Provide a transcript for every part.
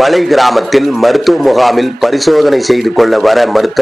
மலை கிராமத்தில் மருத்துவ முகாமில் பரிசோதனை செய்து கொள்ள வர மறுத்த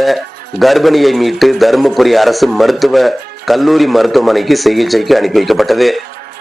கர்ப்பிணியை மீட்டு தருமபுரி அரசு மருத்துவ கல்லூரி மருத்துவமனைக்கு சிகிச்சைக்கு அனுப்பி வைக்கப்பட்டது.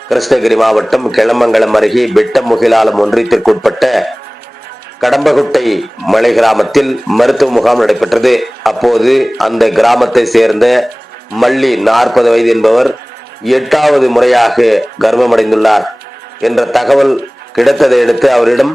கிருஷ்ணகிரி மாவட்டம் கிளமங்கலம் அருகே வெட்டமுகிலாலம் ஒன்றியத்திற்குட்பட்ட கடம்பகுட்டை மலை கிராமத்தில் மருத்துவ முகாம் நடைபெற்றது. அப்போது அந்த கிராமத்தை சேர்ந்த மல்லி நாற்பது வயது என்பவர் எட்டாவது முறையாக கர்ப்பமடைந்துள்ளார். என்ற தகவல் கிடைத்ததை அடுத்து அவரிடம்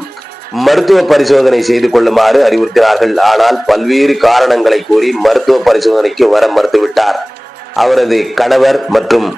மருத்துவ பரிசோதனை செய்து கொள்ளுமாறு அறிவுறுத்தினார்கள். ஆனால் பல்வேறு காரணங்களை கூறி மருத்துவ பரிசோதனைக்கு வர மறுத்துவிட்டார். அவரது கணவர் மற்றும்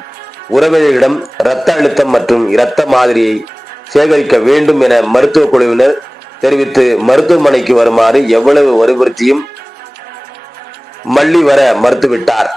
உறவினரிடம் இரத்த அழுத்தம் மற்றும் இரத்த மாதிரியை சேகரிக்க வேண்டும் என மருத்துவ குழுவினர் தெரிவித்து மருத்துவமனைக்கு வருமாறு எவ்வளவு வற்புறுத்தியும் மல்லி வர மறுத்துவிட்டார்.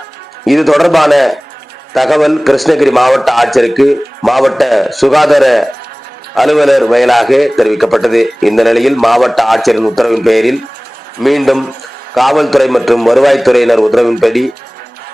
இது தொடர்பான தகவல் கிருஷ்ணகிரி மாவட்ட ஆட்சியருக்கு மாவட்ட சுகாதார அலுவலர் வயலாக தெரிவிக்கப்பட்டது. இந்த நிலையில் மாவட்ட ஆட்சியரின் உத்தரவின் பெயரில் மீண்டும் காவல்துறை மற்றும் வருவாய்த்துறையினர் உத்தரவின்படி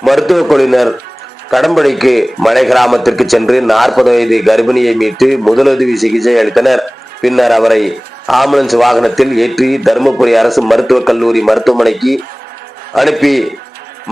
மருத்துவ குழுவினர் கடம்படிக்கு மலை கிராமத்திற்கு சென்று நாற்பது வயது கர்ப்பிணியை மீட்டு முதலுதவி சிகிச்சை அளித்தனர். பின்னர் அவரை ஆம்புலன்ஸ் வாகனத்தில் ஏற்றி தருமபுரி அரசு மருத்துவக் கல்லூரி மருத்துவமனைக்கு அனுப்பி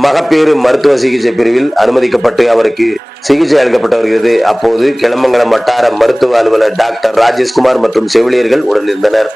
மகப்பேறு மருத்துவ சிகிச்சை பிரிவில் அனுமதிக்கப்பட்டு அவருக்கு சிகிச்சை அளிக்கப்பட்டு வருகிறது. அப்போது கிளமங்கலம் வட்டார மருத்துவ அலுவலர் டாக்டர் ராஜேஷ்குமார் மற்றும் செவிலியர்கள் உடனிருந்தனர்.